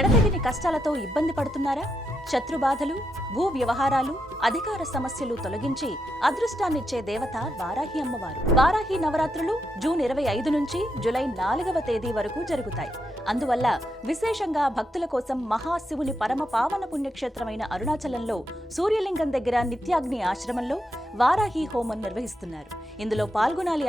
ఎడతెగని కష్టాలతో ఇబ్బంది పడుతున్నారా? శత్రుబాధలు భూ వ్యవహారాలు అధికార సమస్యలు తొలగించి అదృష్టాన్నిచ్చే దేవత వారాహి అమ్మవారు. వారాహి నవరాత్రులు జూన్ ఇరవై ఐదు నుంచి జులై నాలుగవ తేదీ వరకు జరుగుతాయి. అందువల్ల విశేషంగా భక్తుల కోసం మహాశివుని పరమ పావన పుణ్యక్షేత్రమైన అరుణాచలంలో సూర్యలింగం దగ్గర నిత్యాగ్ని ఆశ్రమంలో వారాహి హోమం నిర్వహిస్తున్నారు. ఇందులో పాల్గొనాలి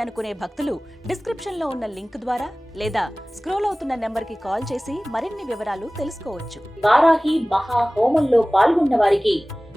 అనుకునే భక్తులు డిస్క్రిప్షన్లో ఉన్న లింక్ ద్వారా లేదా స్క్రోల్ అవుతున్న నెంబర్కి కాల్ చేసి మరిన్ని వివరాలు తెలుసుకోవచ్చు. వారాహి మహా హోమంలో పాల్గొన్న వారికి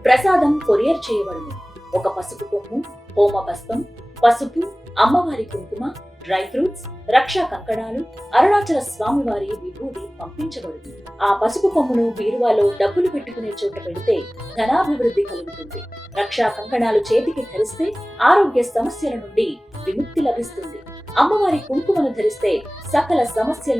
ప్రసాదం కొరియర్ చేయబడును. ఒక పసుపు కొమ్ము హోమ బస్తం పసుపు అమ్మవారి కుంకుమ డ్రై ఫ్రూట్స్ రక్షా కంకణాలు అరుణాచల స్వామివారి విభూది పంపించబడుతుంది ఆ పసుపు కొమ్మును బీరువాలో డబ్బులు పెట్టుకునే చోట పెడితే ధనాభివృద్ధి కలుగుతుంది. రక్షా కంకణాలు చేతికి ధరిస్తే ఆరోగ్య సమస్యల నుండి విముక్తి లభిస్తుంది. అమ్మవారి కుంకుమను ధరిస్తే సకల సమస్యల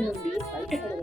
నుండి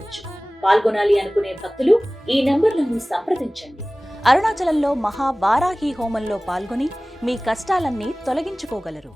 బయటపడవచ్చు పాల్గొనాలి అనుకునే భక్తులు ఈ నంబర్లను సంప్రదించండి. అరుణాచలంలో మహా వారాహి హోమంలో పాల్గొని మీ కష్టాలన్నీ తొలగించుకోగలరు.